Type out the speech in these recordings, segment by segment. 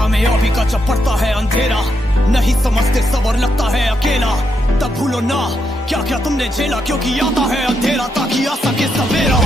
रास्ता में अभी का जब है अंधेरा। नहीं समझते सबर लगता है अकेला। तब भूलो ना क्या क्या तुमने झेला? क्योंकि आता है अंधेरा ताकि आ सके सवेरा।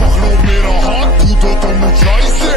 पकड़ो मेरा हाथ पूछो तुम तो ऊंचाई से।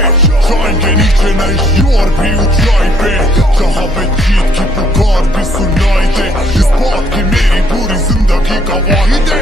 जाएँगे नीचे, नहीं और भी ऊंचाई पे। जहाँ पे जीत की पुकार भी सुनाई दे, इस बात की मेरी पूरी ज़िंदगी का गवाही है